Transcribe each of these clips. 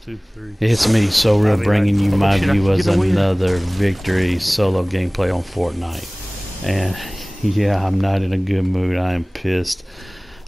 two, three. It's me, So Real, bringing you my view as get a win. another victory solo gameplay on Fortnite. And yeah, I'm not in a good mood. I am pissed.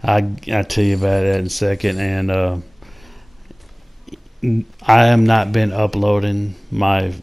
I I tell you about that in a second. And uh, I have not been uploading my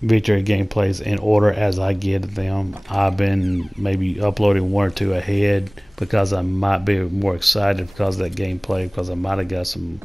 victory gameplays in order as I get them. I've been maybe uploading one or two ahead because I might be more excited because of that gameplay because I might have got some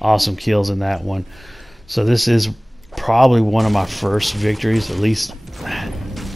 awesome kills in that one. So this is probably one of my first victories, at least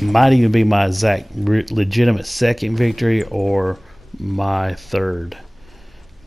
might even be my exact legitimate second victory or my third.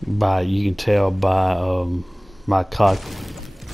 By you can tell by um, my co-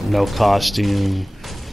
no costume,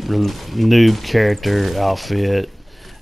noob character outfit,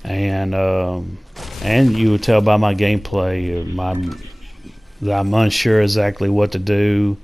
and um, and you would tell by my gameplay, uh, my I'm unsure exactly what to do,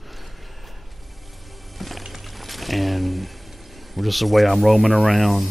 just the way I'm roaming around.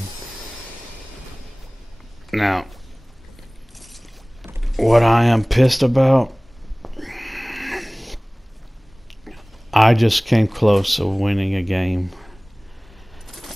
Now, what I am pissed about, I just came close to winning a game,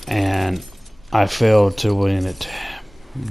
and I failed to win it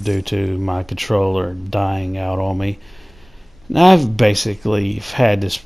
due to my controller dying out on me. Now, I've basically had this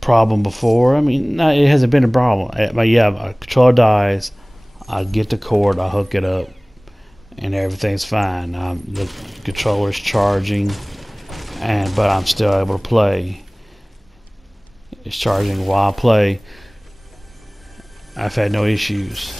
problem before. I mean, it hasn't been a problem. Uh, But yeah, my controller dies. I get the cord, I hook it up, and everything's fine. Um, the controller's charging, and but I'm still able to play. It's charging while I play. I've had no issues.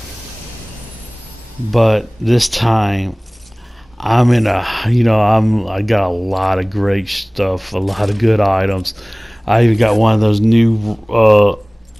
But this time, I'm in a, you know, I'm I got a lot of great stuff, a lot of good items. I even got one of those new uh,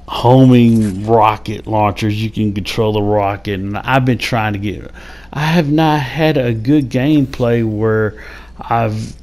homing rocket launchers. You can control the rocket, and I've been trying to get. I have not had a good gameplay where I've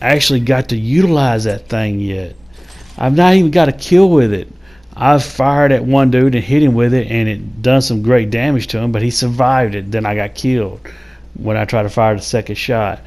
actually got to utilize that thing yet. I've not even got a kill with it. I've fired at one dude and hit him with it, and it done some great damage to him, but he survived it. Then I got killed when I tried to fire the second shot.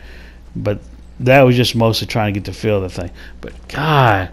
But that was just mostly trying to get the feel the thing. But God,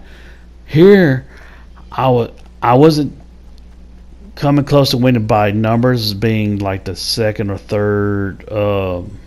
here I was I wasn't coming close to winning by numbers, being like the second or third um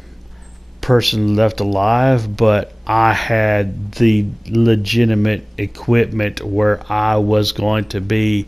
person left alive, but I had the legitimate equipment where I was going to be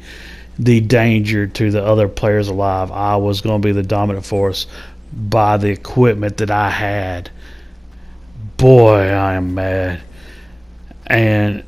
the danger to the other players alive. I was going to be the dominant force by the equipment that I had. Boy, I am mad. And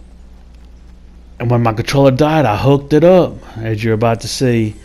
and when my controller died, I hooked it up, as you're about to see.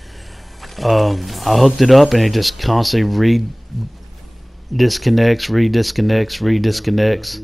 Um, I hooked it up, and it just constantly re disconnects, re disconnects, re disconnects.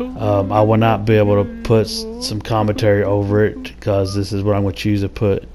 Um, I will not be able to put some commentary over it because this is what I'm going to choose to put.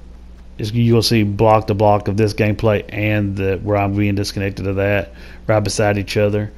You'll see block to block of this gameplay and the where I'm being disconnected to that right beside each other.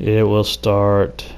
It will start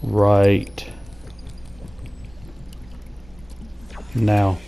right now.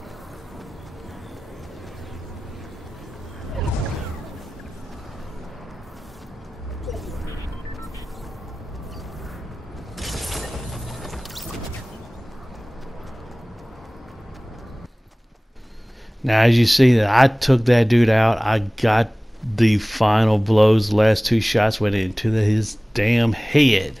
Now, as you see, that I took that dude out. I got the final blows. The last two shots went into the, his damn head,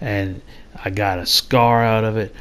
and I got a scar out of it.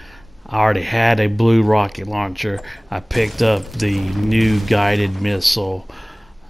I already had a blue rocket launcher. I picked up the new guided missile.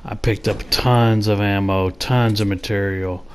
I picked up tons of ammo, tons of material.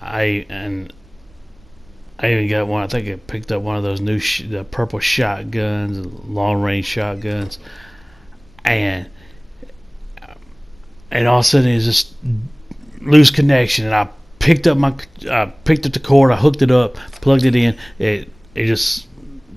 I and I even got one. I think I picked up one of those new sh- the purple shotguns, long range shotguns, and and all of a sudden it's just loose connection, and I picked up my I picked up the cord, I hooked it up, plugged it in. It it just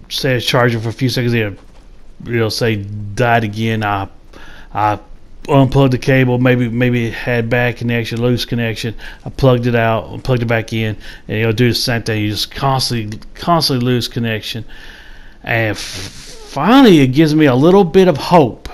says charging for a few seconds. It it'll say died again. I I unplugged the cable. Maybe maybe it had bad connection, loose connection. I plugged it out, plugged it back in, and it'll do the same thing. You just constantly constantly lose connection, and f- finally it gives me a little bit of hope.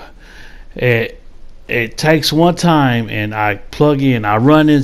It it takes one time, and I plug in. I run in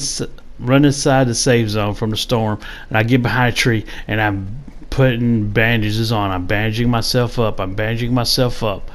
run inside the safe zone from the storm, and I get behind a tree, and I'm putting bandages on. I'm bandaging myself up. I'm bandaging myself up,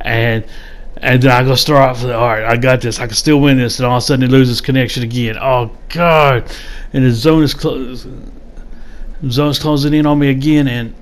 and and then I go start off. All right, I got this. I can still win this. And all of a sudden, it loses connection again. Oh God! And the zone is close. The zone's closing in on me again, and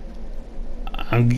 I'm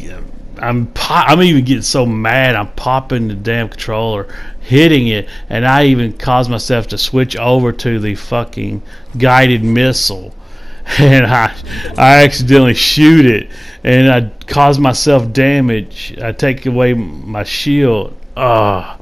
I'm I'm even getting so mad. I'm popping the damn controller, hitting it, and I even caused myself to switch over to the fucking guided missile, and I I accidentally shoot it, and I cause myself damage. I take away my shield, Oh,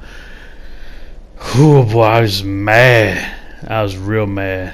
oh boy, I was mad. I was real mad.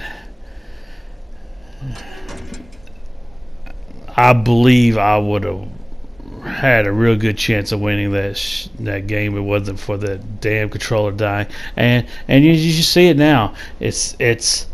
I believe I would have had a real good chance of winning that sh- that game. It wasn't for the damn controller dying, and and you, you see it now. It's it's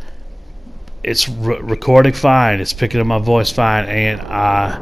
it's re- recording fine. It's picking up my voice fine, and I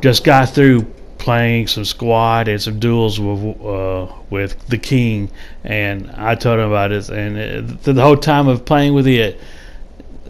just got through playing some squad and some duels with uh, with the king, and I told him about it. And it, the whole time of playing with it,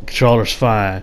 controller's fine.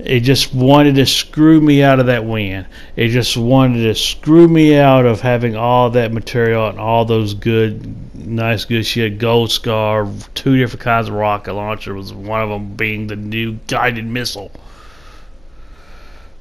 It just wanted to screw me out of that win. It just wanted to screw me out of having all that material and all those good, nice, good shit. Gold Scar, two different kinds of rocket launcher was one of them being the new guided missile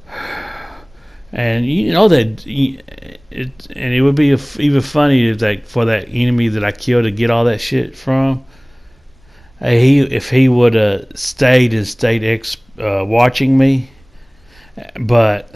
and you know that it, and it would be even funny if like for that enemy that I killed to get all that shit from. he if he would have stayed and stayed ex, uh, watching me, but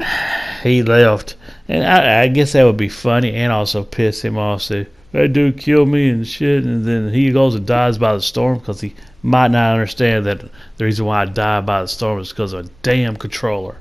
he left, and I, I, guess that would be funny and also piss him off. So that dude killed me and shit, and then he goes and dies by the storm because he might not understand that the reason why I died by the storm is because of a damn controller.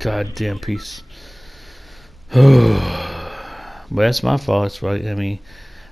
Goddamn piece. but that's my fault. It's right. I mean,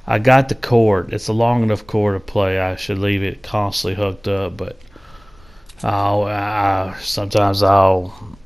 I got the cord. It's a long enough cord to play. I should leave it constantly hooked up, but I'll I, sometimes I'll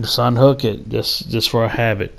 just unhook it just just for a habit.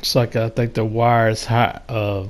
It's like I think the wire is high, uh,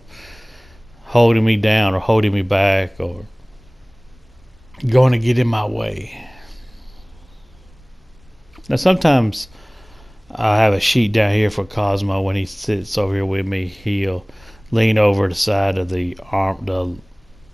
holding me down or holding me back or going to get in my way. Now sometimes I have a sheet down here for Cosmo when he sits over here with me. He'll lean over the side of the arm, the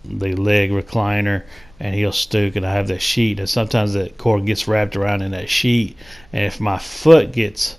the leg recliner, and he'll stoop. And I have that sheet, and sometimes that cord gets wrapped around in that sheet. And if my foot gets,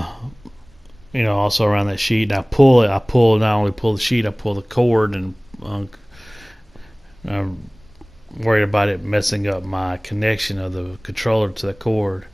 you know, also around that sheet, and I pull it, I pull not only pull the sheet, I pull the cord, and I'm worried about it messing up my connection of the controller to the cord.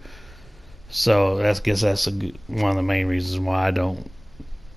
So I guess that's one of the main reasons why I don't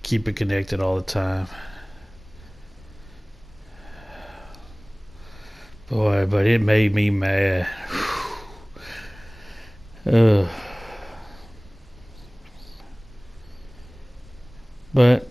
keep it connected all the time. Boy, but it made me mad. Ugh. But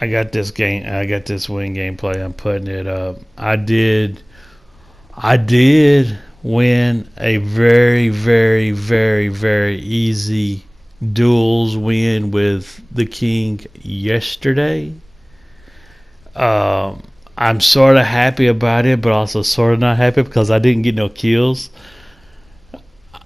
I got this game. I got this win gameplay. I'm putting it up. I did. I did win a very, very, very, very easy duels win with the king yesterday. Um, I'm sort of happy about it, but also sort of not happy because I didn't get no kills.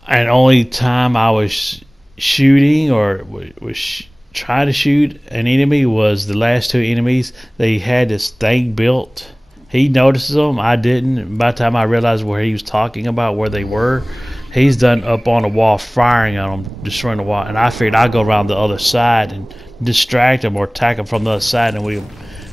And only time I was shooting or was trying to shoot an enemy was the last two enemies. They had this thing built. He notices them. I didn't. By the time I realized where he was talking about, where they were, he's done up on the wall firing at them, destroying the wall. And I figured I'd go around the other side and distract him or attack him from the other side, and we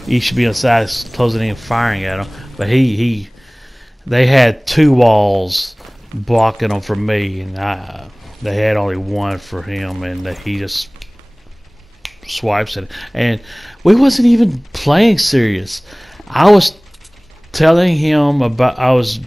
each should be on the side closing in and firing at him. But he he, they had two walls blocking them from me, and I they had only one for him, and he just swipes it. And we wasn't even playing serious. I was telling him about I was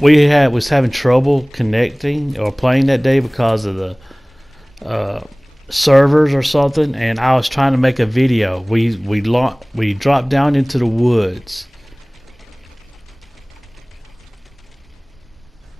we had was having trouble connecting or playing that day because of the uh, servers or something, and I was trying to make a video. We we lo- we dropped down into the woods,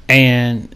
and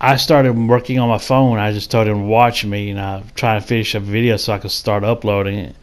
I started working on my phone. I just started watching me, and I trying to finish a video so I could start uploading it.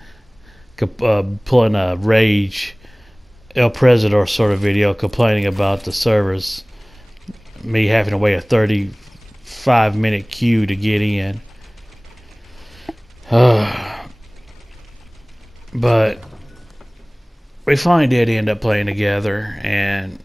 Uh, pulling a rage El Presidor sort of video complaining about the servers me having to wait a 35 minute queue to get in. but we finally did end up playing together, and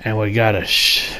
and we got a. Sh-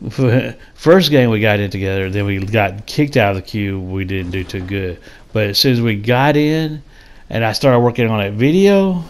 First game we got in together, then we got kicked out of the queue. We didn't do too good, but as soon as we got in, and I started working on that video,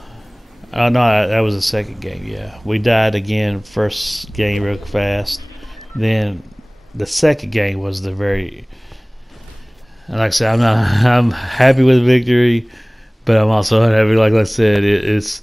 Oh no, that was the second game. Yeah, we died again. First game real fast. Then the second game was the very. Like I said, I'm not. I'm happy with victory, but I'm also unhappy. Like I said, it, it's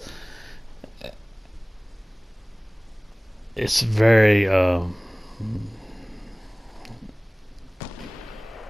it's very um,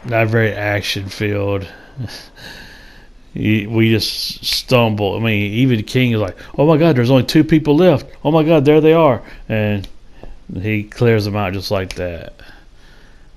not very action filled. we just stumble. I mean, even King is like, "Oh my God, there's only two people left. Oh my God, there they are," and he clears them out just like that.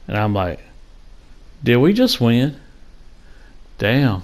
And I'm like, "Did we just win?" Damn.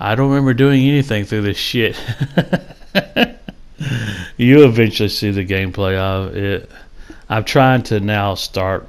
I don't remember doing anything through this shit. you eventually see the gameplay of it. I'm trying to now start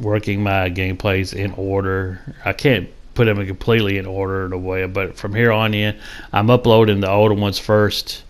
working my gameplays in order. I can't put them completely in order in a way. But from here on in, I'm uploading the older ones first,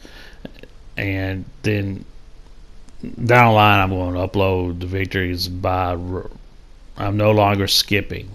and then down the line, I'm going to upload the victories by. I'm no longer skipping.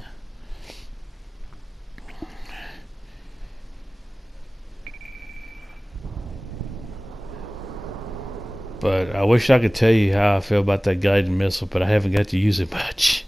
But I wish I could tell you how I feel about that guided missile, but I haven't got to use it much.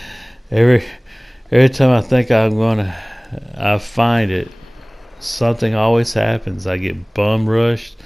Every every time I think I'm gonna, I find it. Something always happens. I get bum rushed,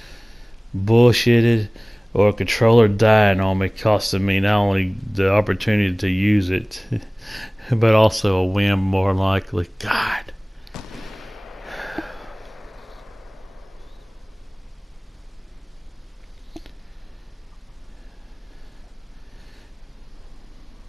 bullshitted, or a controller dying on me, costing me not only the opportunity to use it, but also a win more likely. God.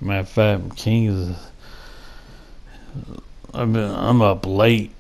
Matter of fact, King is I'm I'm up late.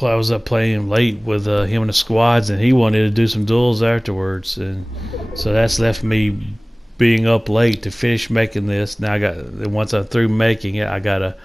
I was up playing late with uh, him and the squads, and he wanted to do some duels afterwards, and so that's left me being up late to finish making this. Now I got once I'm through making it, I gotta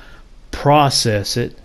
process it,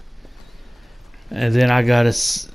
and then I gotta s-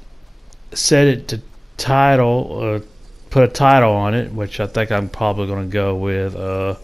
set it to title, or put a title on it, which I think I'm probably gonna go with uh,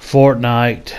Fortnite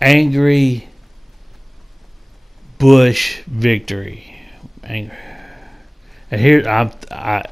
angry Bush victory. Angry. And here I'm I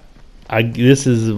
I this is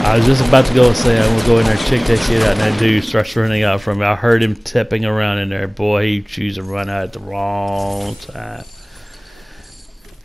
I was just about to go and say I'm gonna go in there check that shit out and that dude starts running out from me. I heard him tipping around in there. Boy, he chooses to run out at the wrong time.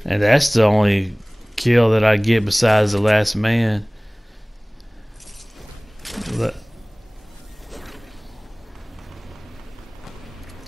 And that's the only kill that I get besides the last man.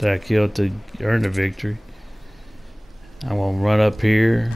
That I killed to earn the victory. I'm to run up here.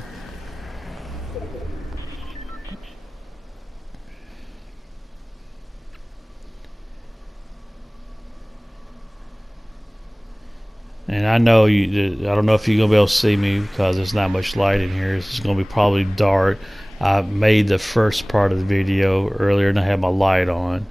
And I know you. I don't know if you're gonna be able to see me because there's not much light in here. It's gonna be probably dark. I made the first part of the video earlier and I had my light on,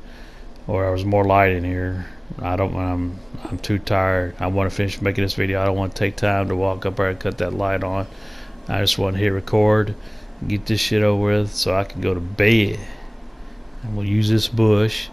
or there was more light in here. I don't. I'm I'm too tired. I want to finish making this video. I don't want to take time to walk up there and cut that light on. I just want to hit record, get this shit over with, so I can go to bed. And we'll use this bush.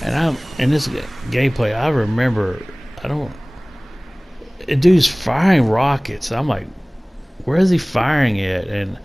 And I'm in this gameplay. I remember. I don't. Dude's firing rockets. I'm like, where is he firing it? And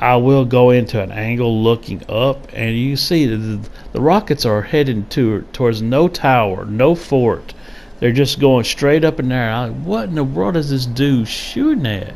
I will go into an angle looking up, and you see the, the rockets are heading to towards no tower, no fort. They're just going straight up in there. Like, what in the world is this dude shooting at?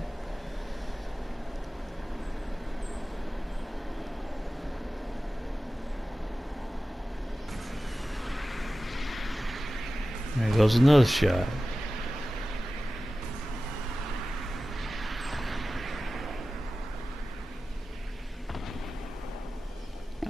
There goes another shot.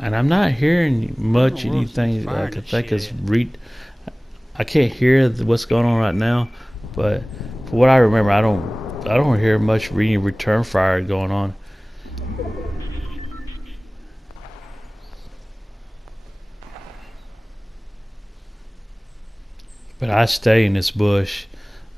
And I'm not hearing much anything I could think is read. I can't hear what's going on right now, but for what I remember, I don't I don't hear much reading return fire going on. But I stay in this bush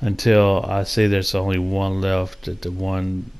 until I see there's only one left. That the one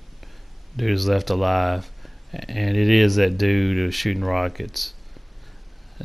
dude is left alive and it is that dude who's shooting rockets.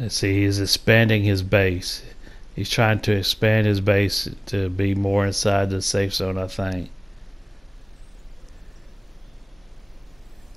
See, he's expanding his base. He's trying to expand his base to be more inside the safe zone, I think.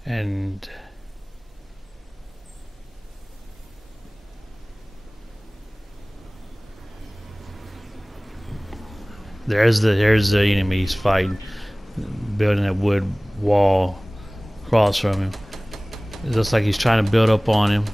And there's the there's the enemies fighting, building that wood wall across from him. Looks like he's trying to build up on him.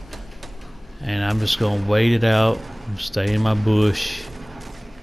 And I'm just going to wait it out. Stay in my bush.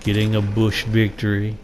Getting a bush victory.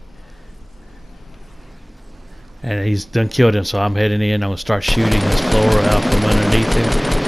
And he's done killed him, so I'm heading in. I'm going to start shooting this floor out from underneath him.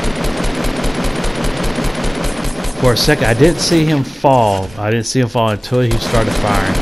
For a second, I didn't see him fall. I didn't see him fall until he started firing.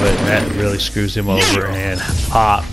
But that really screws him over and pop.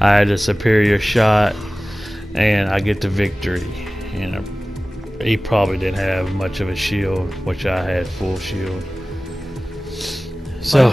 I had a superior shot and I get the victory. And he probably didn't have much of a shield, which I had full shield. So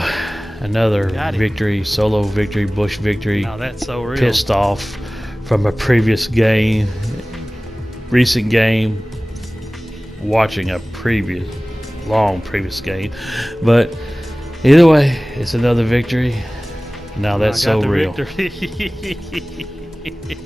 another victory, solo victory, bush victory. Now that's so real. Pissed off from a previous game, recent game, watching a previous, long previous game. But either way, it's another victory. Now that's so real.